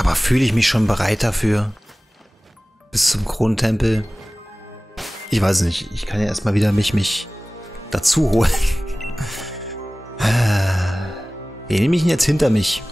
Aber fühle ich mich schon bereit dafür? Bis zum Kronentempel? Ich weiß nicht. Ich kann ja erstmal wieder mich, mich dazu holen. Wen nehme ich denn jetzt hinter mich?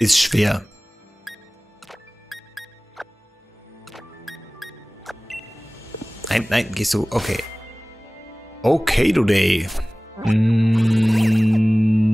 Ist schwer. Nein, nein, gehst du. Okay. Okay, today. Mm.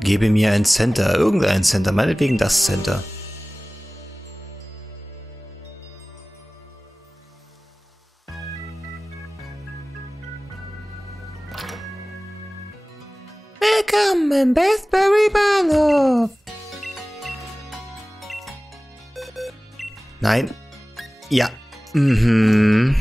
Gebe mir ein Center. Irgendein Center. Meinetwegen das Center. Willkommen im Bestberry Bahnhof. Nein. Ja. Mhm.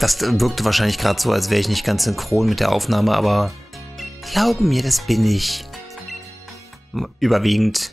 Das wirkte wahrscheinlich gerade so, als wäre ich nicht ganz synchron mit der Aufnahme, aber glauben mir, das bin ich. Überwiegend.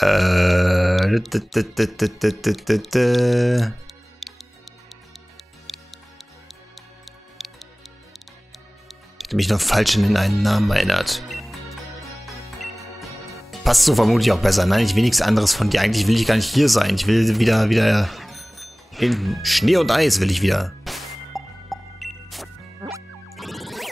Äh. Ich hätte mich noch falsch in einen Namen erinnert. Passt so vermutlich auch besser. Nein, ich will nichts anderes von dir. Eigentlich will ich gar nicht hier sein. Ich will wieder, wieder in Schnee und Eis will ich wieder.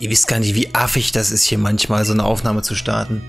Ihr wisst gar nicht, wie affig das ist, hier manchmal so eine Aufnahme zu starten.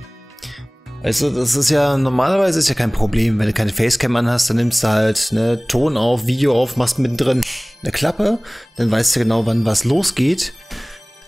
Also, das ist ja, normalerweise ist ja kein Problem. Wenn du keine Facecam anhast, dann nimmst du halt ne, Ton auf, Video auf, machst mittendrin eine Klappe, dann weißt du genau, wann was losgeht.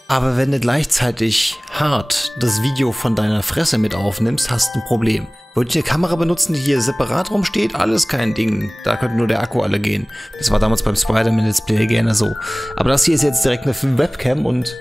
Aber wenn du gleichzeitig hart das Video von deiner Fresse mit aufnimmst, hast du ein Problem. Wollt ihr eine Kamera benutzen, die hier separat rumsteht? Alles kein Ding. Da könnte nur der Akku alle gehen. Das war damals beim Spider-Man Let's Play gerne so. Aber das hier ist jetzt direkt eine Webcam und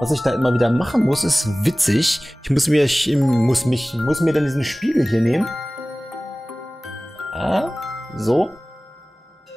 was ich da immer wieder machen muss, ist witzig. Ich muss mir, ich muss mich, muss mir dann diesen Spiegel hier nehmen. Ah, so.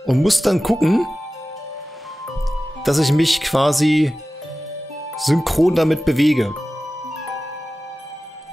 Und muss dann gucken, dass ich mich quasi synchron damit bewege.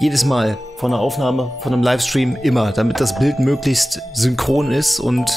Jedes Mal von einer Aufnahme, von einem Livestream, immer, damit das Bild möglichst synchron ist und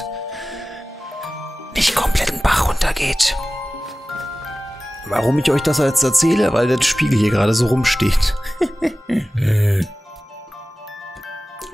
nicht komplett in den Bach runtergeht. Warum ich euch das jetzt erzähle? Weil der Spiegel hier gerade so rumsteht. der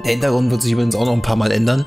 Hintergrund wird sich übrigens auch noch ein paar Mal ändern.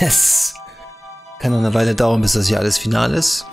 Es kann noch eine Weile dauern, bis das hier alles final ist.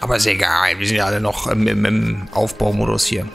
Aber ist egal, wir sind ja alle noch im, im, im Aufbaumodus hier.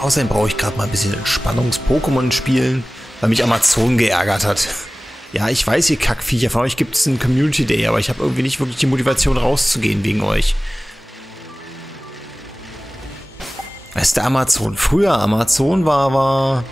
Außerdem brauche ich gerade mal ein bisschen Entspannungs-Pokémon spielen, weil mich Amazon geärgert hat. Ja, ich weiß, ihr Kackviecher, von euch gibt es einen Community Day, aber ich habe irgendwie nicht wirklich die Motivation rauszugehen wegen euch. Weißt du, Amazon. Früher Amazon war, war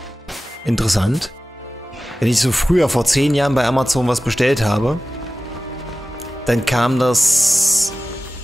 interessant. Wenn ich so früher vor zehn Jahren bei Amazon was bestellt habe, dann kam das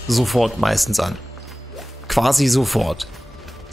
sofort meistens an. Quasi sofort.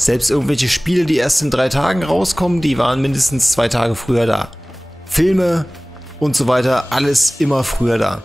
Selbst irgendwelche Spiele, die erst in drei Tagen rauskommen, die waren mindestens zwei Tage früher da. Filme und so weiter, alles immer früher da.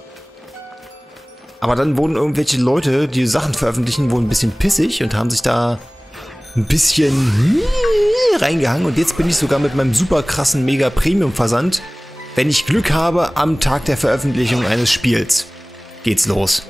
Aber dann wurden irgendwelche Leute, die Sachen veröffentlichen, wohl ein bisschen pissig und haben sich da ein bisschen reingehangen und jetzt bin ich sogar mit meinem super krassen Mega Premium Versand, wenn ich Glück habe, am Tag der Veröffentlichung eines Spiels geht's los.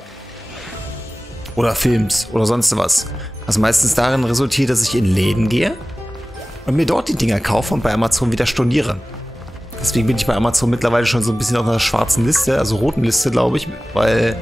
Oder Films oder sonst was. Was meistens darin resultiert, dass ich in Läden gehe und mir dort die Dinger kaufe und bei Amazon wieder storniere. Deswegen bin ich bei Amazon mittlerweile schon so ein bisschen auf einer schwarzen Liste, also roten Liste, glaube ich, weil,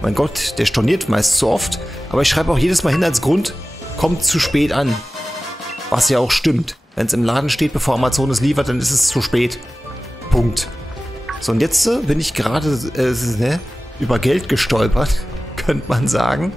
mein Gott, der storniert meist zu oft. Aber ich schreibe auch jedes Mal hin als Grund, kommt zu spät an. Was ja auch stimmt. Wenn es im Laden steht, bevor Amazon es liefert, dann ist es zu spät. Punkt. So, und jetzt äh, bin ich gerade äh, ne, über Geld gestolpert, könnte man sagen.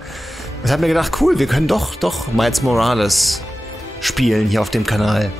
Und habe mir gedacht, cool, wir können doch, doch Miles Morales spielen hier auf dem Kanal.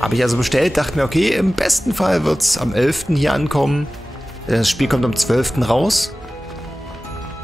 Habe ich also bestellt, dachte mir, okay, im besten Fall wird es am 11. hier ankommen. Das Spiel kommt am 12. raus.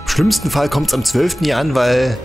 Im schlimmsten Fall kommt es am 12. hier an, weil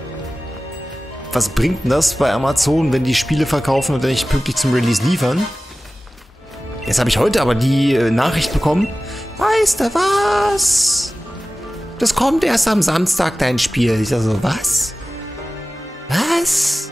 was bringt denn das bei Amazon, wenn die Spiele verkaufen und dann nicht pünktlich zum Release liefern? Jetzt habe ich heute aber die äh, Nachricht bekommen. Weißt du was? Das kommt erst am Samstag, dein Spiel. Ich dachte so, was? Was?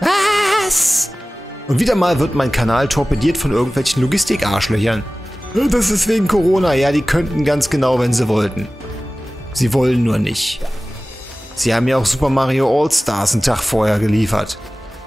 Was? Und wieder mal wird mein Kanal torpediert von irgendwelchen Logistik-Arschlöchern. Das ist wegen Corona. Ja, die könnten ganz genau, wenn sie wollten. Sie wollen nur nicht. Sie haben ja auch Super Mario All-Stars einen Tag vorher geliefert.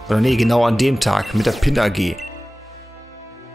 Oder nee, genau an dem Tag mit der Pin AG.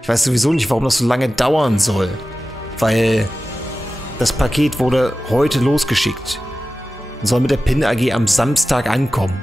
Ich weiß sowieso nicht, warum das so lange dauern soll. Weil das Paket wurde heute losgeschickt. Und soll mit der Pin AG am Samstag ankommen.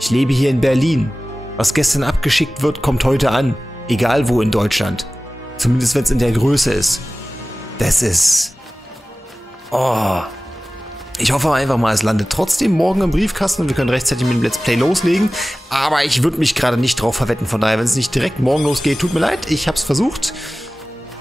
Ich lebe hier in Berlin. Was gestern abgeschickt wird, kommt heute an. Egal wo in Deutschland. Zumindest wenn es in der Größe ist. Das ist... Oh. Ich hoffe einfach mal, es landet trotzdem morgen im Briefkasten und wir können rechtzeitig mit dem Let's Play loslegen. Aber ich würde mich gerade nicht drauf verwetten. Von daher, wenn es nicht direkt morgen losgeht, tut mir leid. Ich habe es versucht.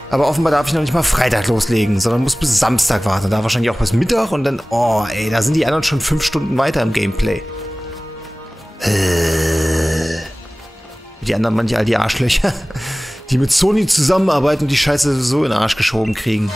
Aber offenbar darf ich noch nicht mal Freitag loslegen, sondern muss bis Samstag warten. Da wahrscheinlich auch bis Mittag und dann... Oh, ey, da sind die anderen schon fünf Stunden weiter im Gameplay. Äh. Die anderen manche all die Arschlöcher, die mit Sony zusammenarbeiten und die Scheiße so in den Arsch geschoben kriegen.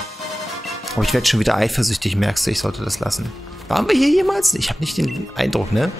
Aber ich werde schon wieder eifersüchtig, merkst du, ich sollte das lassen. Waren wir hier jemals? Ich habe nicht den Eindruck, ne?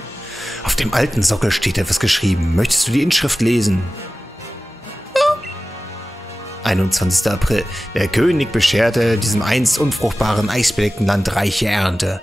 Auf dem alten Sockel steht etwas geschrieben. Möchtest du die Inschrift lesen? Ja. 21. April. Der König bescherte diesem einst unfruchtbaren, eisbedeckten Land reiche Ernte.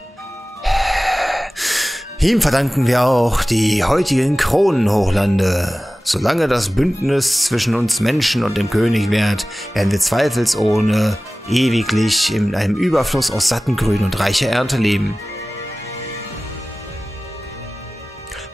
Ihm verdanken wir auch die heutigen Kronenhochlande. Solange das Bündnis zwischen uns Menschen und dem König währt, werden wir zweifelsohne ewiglich in einem Überfluss aus satten Grün und reicher Ernte leben.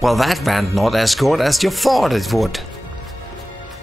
Well, that went not as good as you thought it would.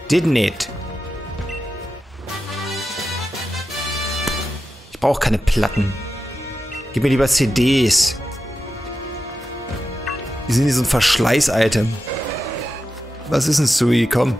Didn't it? Brauche keine Platten. Gib mir lieber CDs. Die sind hier so ein Verschleiß-Item. Was ist denn, Sui? Komm.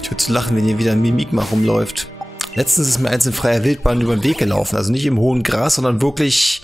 Ich würde zu lachen, wenn hier wieder ein Mimikma rumläuft. Letztens ist mir eins in freier Wildbahn über den Weg gelaufen. Also nicht im hohen Gras, sondern wirklich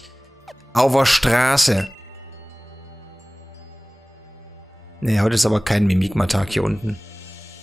auf der Straße. Nee, heute ist aber kein Mimikma-Tag hier unten.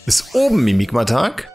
Ist oben Mimikma-Tag?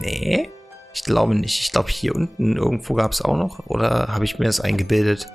Nee. Ich glaube nicht. Ich glaube, hier unten irgendwo gab es auch noch. Oder habe ich mir das eingebildet?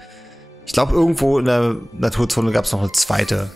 Ich glaube, irgendwo in der Naturzone gab es noch eine zweite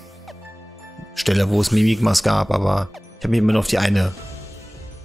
Stelle, wo es Mimikmas gab. Aber ich habe mich immer nur auf die eine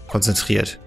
konzentriert.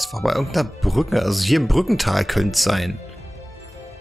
Das war bei irgendeiner Brücke. Also hier im Brückental könnte es sein.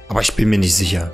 Aber ich bin mir nicht sicher.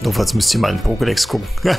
Notfalls müsst ihr mal in Pokédex gucken.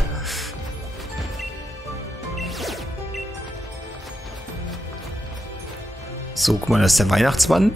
so, guck mal, das ist der Weihnachtsmann.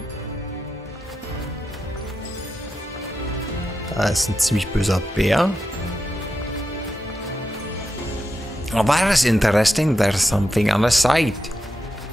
Da ist ein ziemlich böser Bär. Oh, that is interesting. There's something on the side.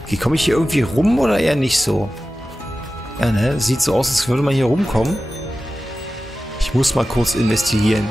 Okay, komme ich hier irgendwie rum oder eher nicht so? Ja, ne? Sieht so aus, als würde man hier rumkommen. Ich muss mal kurz investigieren.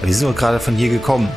Wir sind doch gerade von hier gekommen.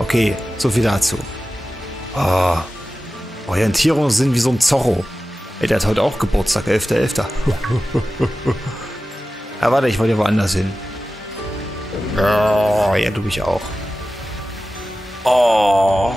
Okay, so viel dazu. Oh, Orientierung sind wie so ein Zorro. Ey, der hat heute auch Geburtstag, 11.11. .11. ja, warte, ich wollte ja woanders hin. Oh, ja, du mich auch. Oh.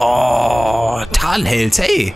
Oh, Tarnheld, hey.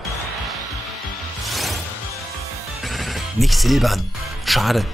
Nicht silbern. Schade.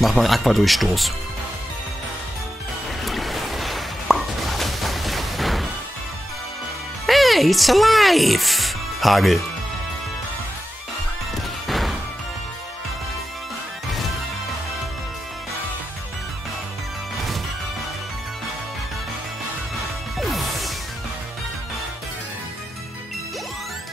Mach mal einen Aqua-Durchstoß. It's alive! Hagel.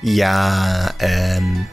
Ja, ähm...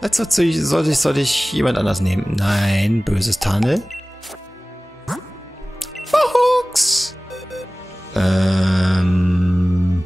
Als sollte ich, sollte ich jemand anders nehmen. Nein, böses Tunnel. Ähm...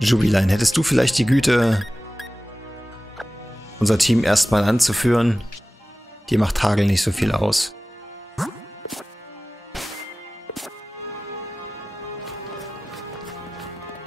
Jubilein, hättest du vielleicht die Güte, unser Team erstmal anzuführen? Dir macht Hagel nicht so viel aus.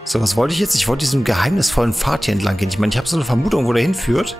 So, was wollte ich jetzt? Ich wollte diesem geheimnisvollen Pfad hier entlang gehen. Ich meine, ich habe so eine Vermutung, wo der hinführt.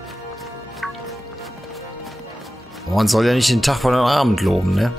Man soll ja nicht den Tag vor dem Abend loben, ne?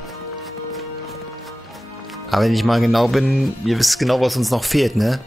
Aber wenn ich mal genau bin, ihr wisst genau, was uns noch fehlt, ne?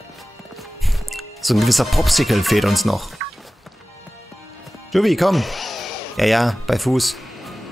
So ein gewisser Popsicle fehlt uns noch. Jubi, komm. Ja, ja, bei Fuß.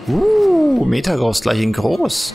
Uh, Metagross gleich in groß.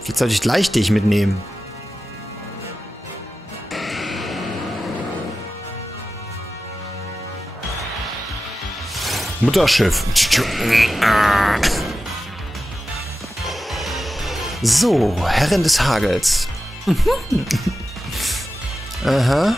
Vielleicht sollte ich gleich dich mitnehmen. Mutterschiff. So, Herrin des Hagels. Aha.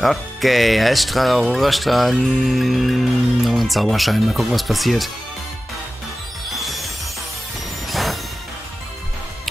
Okay, Heißstrahl, Aurora-Strahl. Noch ein Zauberschein. Mal gucken, was passiert.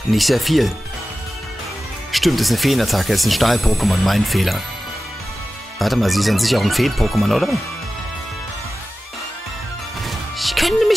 Nicht sehr viel. Stimmt, ist eine Feenattacke. Ist ein Stahl-Pokémon. Mein Fehler. Warte mal, sie sind sicher auch ein Feen-Pokémon, oder?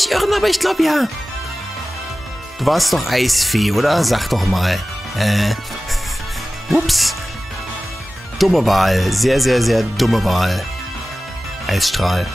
Mich irren, aber ich glaube ja. Du warst doch Eisfee, oder? Sag doch mal. Äh. Ups. Dumme Wahl. Sehr, sehr, sehr dumme Wahl. Eisstrahl.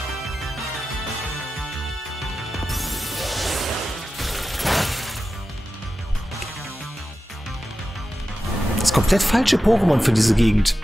Das komplett falsche Pokémon für diese Gegend.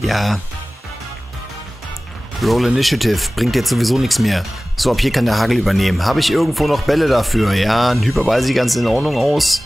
Ja, Roll Initiative bringt jetzt sowieso nichts mehr. So, ab hier kann der Hagel übernehmen. Habe ich irgendwo noch Bälle dafür? Ja, ein Hyper sieht ganz in Ordnung aus.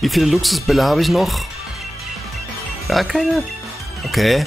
Wie viele Luxusbälle habe ich noch? Gar keine? Okay.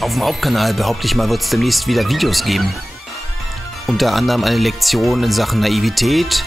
Auf dem Hauptkanal behaupte ich mal, wird es demnächst wieder Videos geben unter anderem eine Lektion in Sachen Naivität,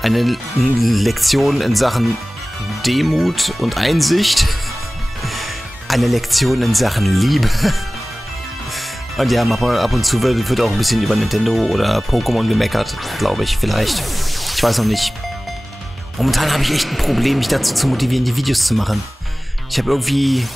eine Lektion in Sachen Demut und Einsicht, eine Lektion in Sachen Liebe. Und ja, ab und zu wird, wird auch ein bisschen über Nintendo oder Pokémon gemeckert, glaube ich, vielleicht. Ich weiß noch nicht. Momentan habe ich echt ein Problem, mich dazu zu motivieren, die Videos zu machen. Ich habe irgendwie,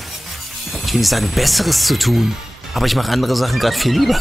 ich will nicht sagen, Besseres zu tun, aber ich mache andere Sachen gerade viel lieber.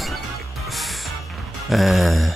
Äh,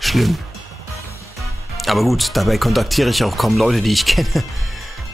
schlimm. Aber gut, dabei kontaktiere ich auch kaum Leute, die ich kenne.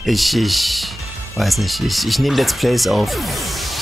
Ich, ich, weiß nicht, ich, ich nehme Let's Plays auf.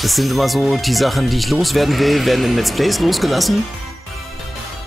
Das sind immer so die Sachen, die ich loswerden will, werden in Let's Plays losgelassen.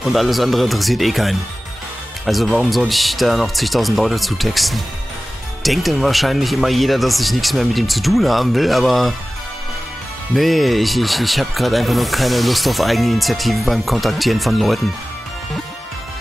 Und alles andere interessiert eh keinen. Also warum sollte ich da noch zigtausend Leute zutexten? Denkt dann wahrscheinlich immer jeder, dass ich nichts mehr mit ihm zu tun haben will, aber Nee, ich, ich, ich habe gerade einfach nur keine Lust auf Eigeninitiative beim Kontaktieren von Leuten.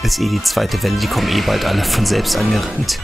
Ist eh die zweite Welle, die kommen eh bald alle von selbst angerannt.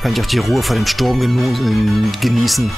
Kann ich auch die Ruhe vor dem Sturm genießen.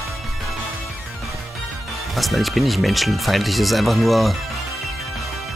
Was, nein, ich bin nicht menschenfeindlich, es ist einfach nur...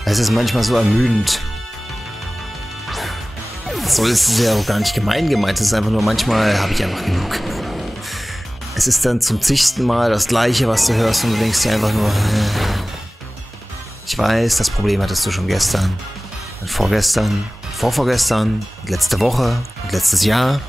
Es ist manchmal so ermüdend. So ist es ja auch gar nicht gemein gemeint, es ist einfach nur manchmal habe ich einfach genug. Es ist dann zum zigsten Mal das gleiche, was du hörst und du denkst dir einfach nur, ich weiß, das Problem hattest du schon gestern, und vorgestern, vorvorgestern, und letzte Woche, und letztes Jahr,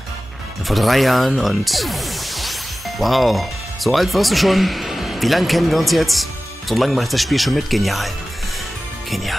und vor drei Jahren und wow, so alt wirst du schon? Wie lange kennen wir uns jetzt? So lange mache ich das Spiel schon mit. Genial. Genial.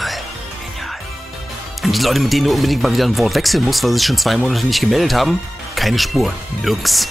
Genial. Und die Leute, mit denen du unbedingt mal wieder ein Wort wechseln musst, weil sie sich schon zwei Monate nicht gemeldet haben, keine Spur. Nirgends.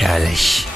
Herrlich.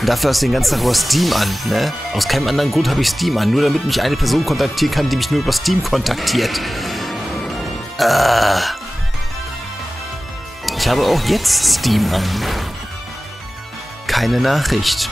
Und dafür hast du den ganzen Tag über Steam an, ne? Aus keinem anderen Grund habe ich Steam an. Nur damit mich eine Person kontaktieren kann, die mich nur über Steam kontaktiert. Äh. Ich habe auch jetzt Steam an. Keine Nachricht.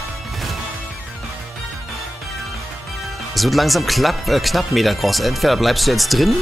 Es wird langsam klapp, äh, knapp, Metagross. Entweder bleibst du jetzt drin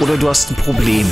oder du hast ein Problem.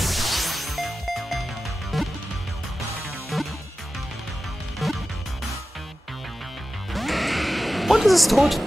Es ist tot.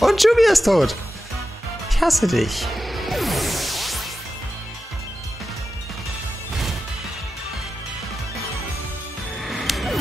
Und Jubi ist tot. Ich hasse dich.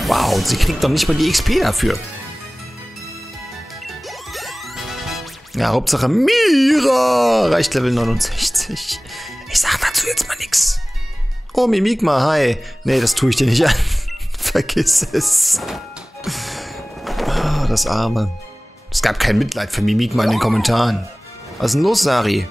Wow, und sie kriegt doch nicht mal die XP dafür. Ja, Hauptsache Mira reicht Level 69. Oh, Mimikma, hi. Nee, das tue ich dir nicht an. Vergiss es. Oh, das Arme. Es gab kein Mitleid für Mimikma in den Kommentaren. Was ist denn los, Sari?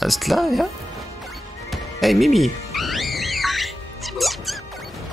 Alles klar, ja? Hey, Mimi.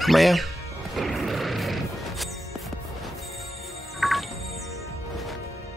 Komm mal her.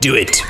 Do it.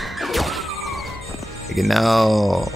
Genau.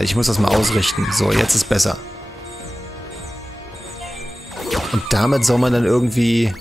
Ich muss das mal ausrichten. So, jetzt ist besser. Und damit soll man dann irgendwie...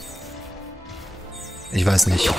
Ich weiß nicht.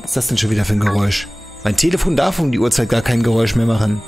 Was ist das denn schon wieder für ein Geräusch? Mein Telefon darf um die Uhrzeit gar kein Geräusch mehr machen.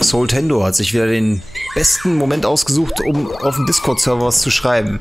Soul Tendo hat sich wieder den besten Moment ausgesucht, um auf dem Discord-Server was zu schreiben.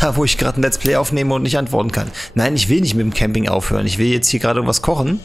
Da, wo ich gerade ein Let's Play aufnehme und nicht antworten kann. Nein, ich will nicht mit dem Camping aufhören. Ich will jetzt hier gerade was kochen,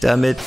damit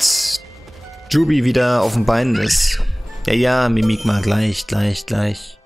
Jubi wieder auf den Beinen ist. Ja, ja, Mimikma, gleich, gleich, gleich.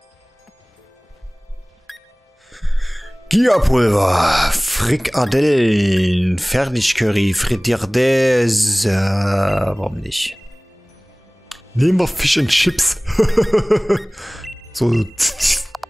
Gia-Pulver, Frikadellen, Fertigcurry, Frittardese, warum nicht? Nehmen wir Fish and Chips. so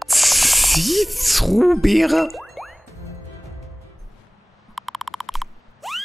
Zitrusbeere.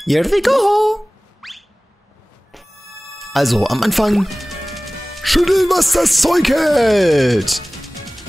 Here we go. Also, am Anfang schütteln, was das Zeug hält.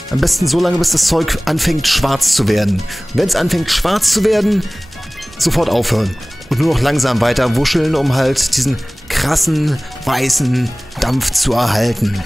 Am besten so lange, bis das Zeug anfängt schwarz zu werden. Wenn es anfängt schwarz zu werden, sofort aufhören. Und nur noch langsam weiter wuscheln, um halt diesen krassen, weißen Dampf zu erhalten.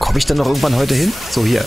Komme ich dann noch irgendwann heute hin? So, hier.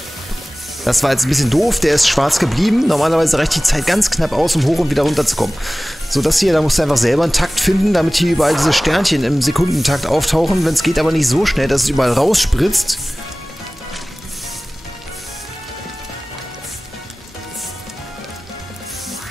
Das war jetzt ein bisschen doof, der ist schwarz geblieben. Normalerweise reicht die Zeit ganz knapp aus, um hoch und wieder runter zu kommen. So, das hier, da musst du einfach selber einen Takt finden, damit hier überall diese Sternchen im Sekundentakt auftauchen. Wenn es geht aber nicht so schnell, dass es überall rausspritzt.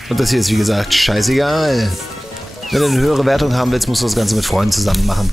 Und das hier ist wie gesagt scheißegal. Wenn du eine höhere Wertung haben willst, musst du das Ganze mit Freunden zusammen machen.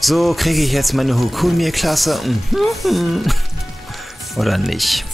So kriege ich jetzt meine Hukumir-Klasse. Mhm. Oder nicht?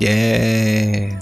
Yeah.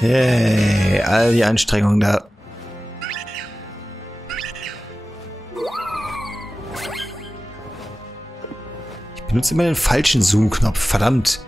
Yay, all die Anstrengungen da. Ich benutze immer den falschen Zoom-Knopf, verdammt.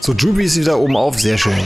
So, Juby ist wieder oben auf, sehr schön.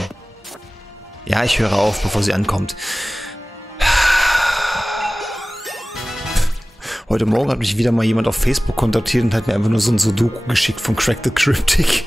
Ja, ich höre auf, bevor sie ankommt. Heute Morgen hat mich wieder mal jemand auf Facebook kontaktiert und hat mir einfach nur so ein Sudoku geschickt von Crack the Cryptic.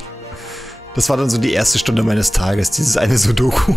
Das war dann so die erste Stunde meines Tages, dieses eine Sudoku.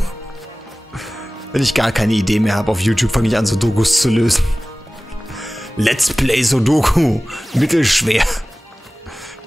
Wenn ich gar keine Idee mehr habe auf YouTube, fange ich an, Sudokus zu lösen. Let's Play Sudoku. Mittelschwer.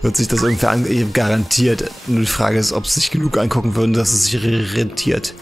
Wird sich das irgendwer an garantiert. Nur die Frage ist, ob es sich genug angucken würden, dass es sich rentiert.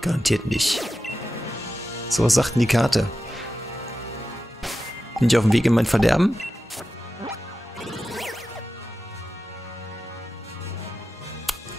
Garantiert nicht. So, was sagt denn die Karte? Bin ich auf dem Weg in mein Verderben?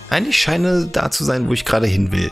Eigentlich scheine da zu sein, wo ich gerade hin will.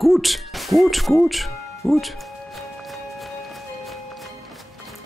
Gut, gut, gut, gut.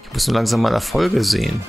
Ich muss nur langsam mal Erfolge sehen.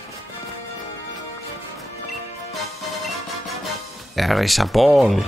Er ein Ball.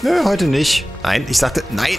Nö, heute nicht. Nein, ich sagte, nein.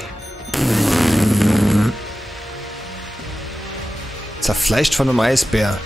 Zerfleischt von einem Eisbär.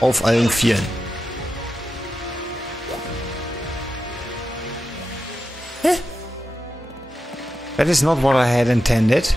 Auf allen Vieren. Hä? That is not what I had intended.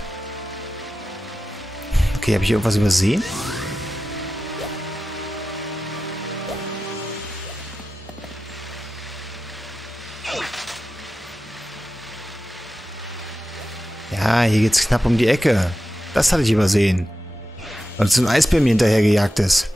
Okay, habe ich irgendwas übersehen? Ah, hier geht's knapp um die Ecke. Das hatte ich übersehen. Weil so ein Eisbär mir hinterhergejagt ist.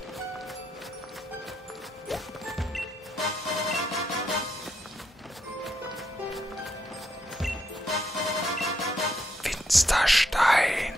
Finsterstein.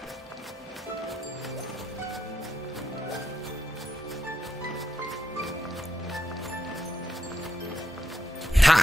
Ha!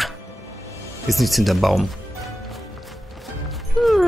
Ist nichts hinterm Baum.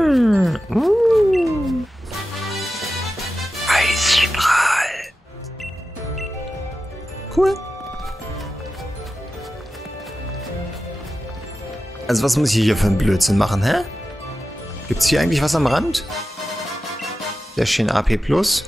Uh. Eisstrahl. Cool. Also was muss ich hier für einen Blödsinn machen, hä? Gibt's hier eigentlich was am Rand? Fläschchen AP Plus.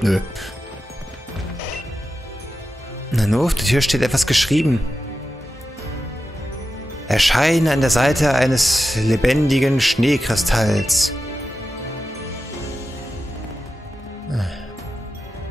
Nö. Na nur, auf der Tür steht etwas geschrieben. Erscheinen an der Seite eines lebendigen Schneekristalls.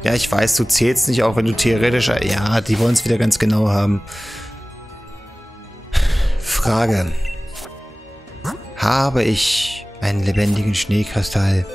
Ja, ich weiß, du zählst nicht, auch wenn du theoretisch... Ja, die wollen es wieder ganz genau haben. Frage. Habe ich einen lebendigen Schneekristall?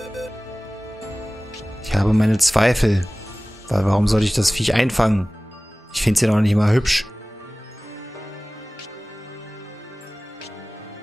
Ich habe meine Zweifel. Weil warum sollte ich das Viech einfangen? Ich finde es ja noch nicht mal hübsch.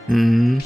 Hm.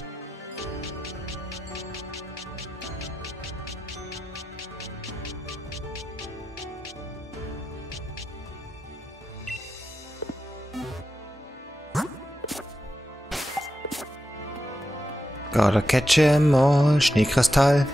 Gotta catch 'em all. Schneekristall.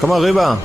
Komm mal rüber.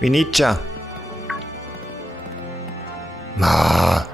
Viniccia. Ah.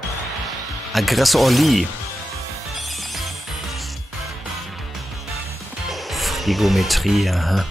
Aggressor Lee. Frigometrie, aha.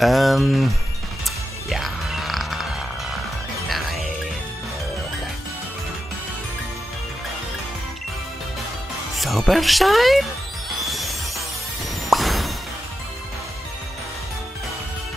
Ähm. Ja. Nein. Zauberschein?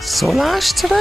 Solarstrahl?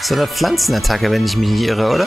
So eine Pflanzenattacke, wenn ich mich nicht irre, oder?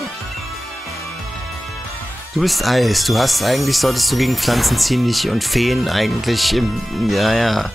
Du bist Eis. Du hast eigentlich, solltest du gegen Pflanzen ziemlich und Feen eigentlich im... Ja, ja.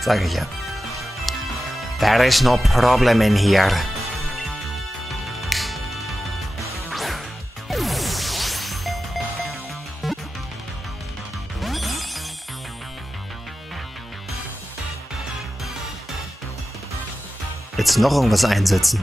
Sage ich ja. There is no problem in here. Jetzt noch irgendwas einsetzen.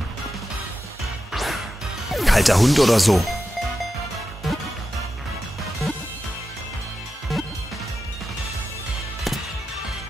Kalter Hund oder so.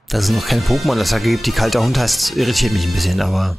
Dass es noch keine Pokémon-Attacke gibt, die kalter Hund heißt, irritiert mich ein bisschen, aber...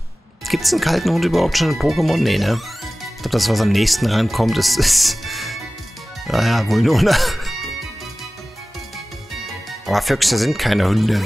Gibt es einen kalten Hund überhaupt schon in Pokémon? Nee, ne? Ich glaube, das, was am nächsten rankommt, ist... ist naja, wohl nur, ne? Aber Füchse sind keine Hunde.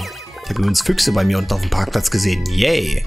Ich habe übrigens Füchse bei mir unten auf dem Parkplatz gesehen. Yay!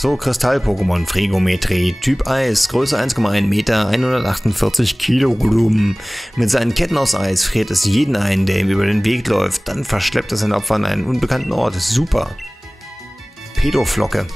So, Kristall-Pokémon, Fregometrie, Typ Eis, Größe 1,1 Meter, 148 Kilogramm. Mit seinen Ketten aus Eis friert es jeden ein, der ihm über den Weg läuft. Dann verschleppt es sein Opfer an einen unbekannten Ort. Super. Pedoflocke.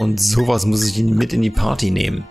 Und sowas muss ich mit in die Party nehmen.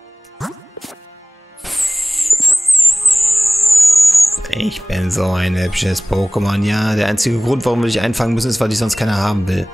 Ich bin so ein hübsches Pokémon. Ja, der einzige Grund, warum wir dich einfangen müssen, ist, weil dich sonst keiner haben will.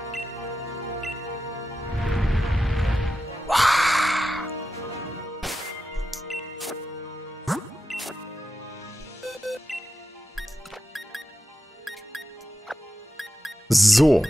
So.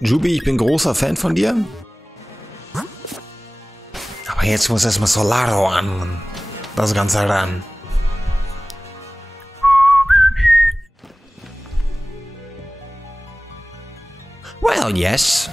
Jubi, ich bin großer Fan von dir. Aber jetzt muss erstmal Solaro an das Ganze ran. Well, yes.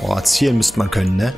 Oh, zielen müsste man können, ne?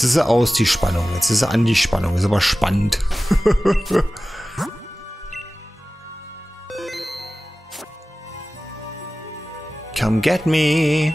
Jetzt ist er aus, die Spannung. Jetzt ist er an, die Spannung. Ist aber spannend. Come get me.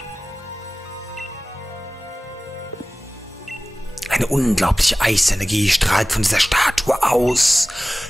Eine unglaubliche Eisenergie strahlt von dieser Statue aus.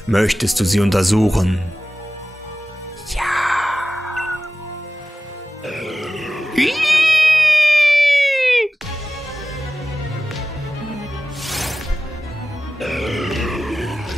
Möchtest du sie untersuchen? Ja.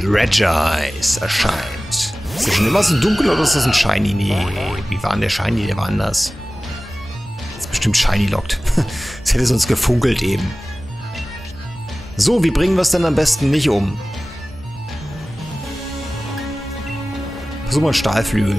Regice erscheint. Ist das schon immer so dunkel oder ist das ein Shiny? Nee, wie war denn der Shiny? Der war anders. Ist bestimmt Shiny lockt. Das hätte sonst gefunkelt eben. So, wie bringen wir es denn am besten nicht um? Versuch mal Stahlflügel.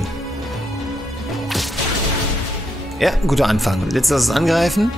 Ja, guter Anfang. Letztes angreifen.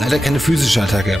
Leider keine physische Attacke.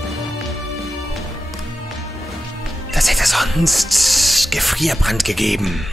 Das hätte sonst Gefrierbrand gegeben.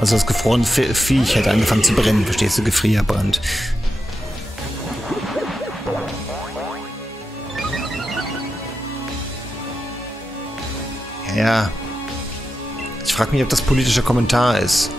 Also das gefrorene Viech hätte angefangen zu brennen, verstehst du? Gefrierbrand. Ja. Ich frage mich, ob das politischer Kommentar ist.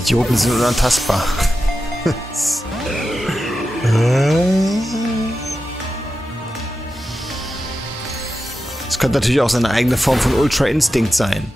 Idioten sind unantastbar. Es könnte natürlich auch seine eigene Form von Ultra Instinct sein.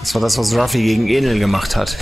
Das war das, was Ruffy gegen Enel gemacht hat.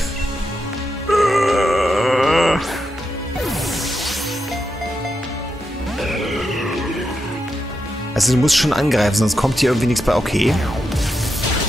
Also du musst schon angreifen, sonst kommt hier irgendwie nichts bei. Okay.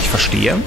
Ich verstehe.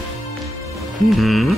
Mhm.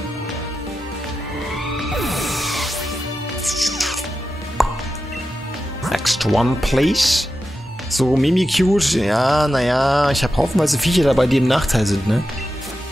Next one, please. So, Mimikute. Ja, naja, ich habe haufenweise Viecher dabei, die im Nachteil sind, ne?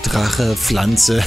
Drache, Pflanze.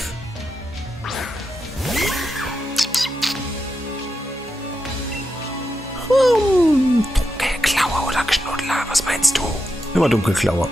Hm, Dunkelklaue oder Knuddler, was meinst du? Immer Dunkelklaue.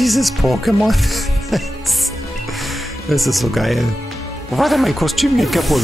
Dieses Pokémon. das ist so geil. Oh, warte, mein Kostüm geht kaputt.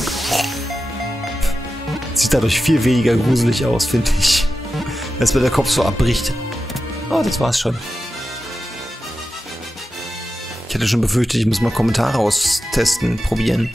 Sieht dadurch viel weniger gruselig aus, finde ich. Als wenn der Kopf so abbricht. Oh, das war's schon. Ich hätte schon befürchtet, ich muss mal Kommentare austesten, probieren.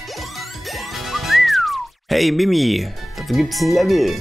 Hey, Mimi, dafür gibt's ein Level.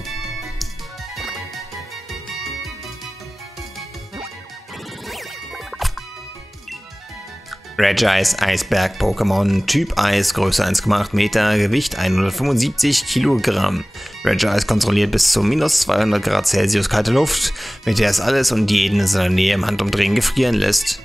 Regice Eisberg Pokémon, Typ Eis, Größe 1,8 Meter, Gewicht 175 Kilogramm. Regice kontrolliert bis zu minus 200 Grad Celsius kalte Luft, mit der es alles und jeden in seiner Nähe im Handumdrehen gefrieren lässt.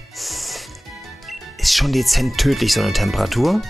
Ist schon dezent tödlich so eine Temperatur.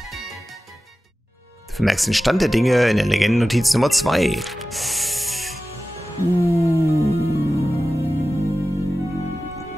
Du vermerkst den Stand der Dinge in der Legendennotiz Nummer 2.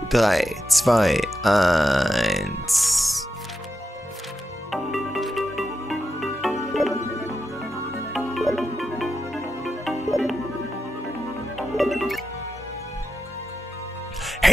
Drei, zwei, eins.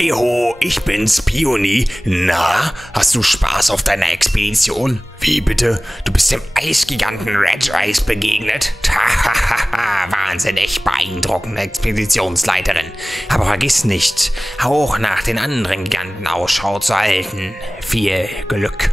Hey ho, ich bin's, Pioni. Na, hast du Spaß auf deiner Expedition? Wie bitte? Du bist dem Eisgiganten Red Ice begegnet? Hahaha, wahnsinnig beeindruckende Expeditionsleiterin. Aber vergiss nicht, auch nach den anderen Giganten Ausschau zu halten. Viel Glück.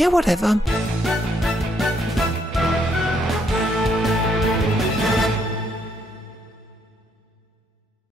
Yeah, whatever.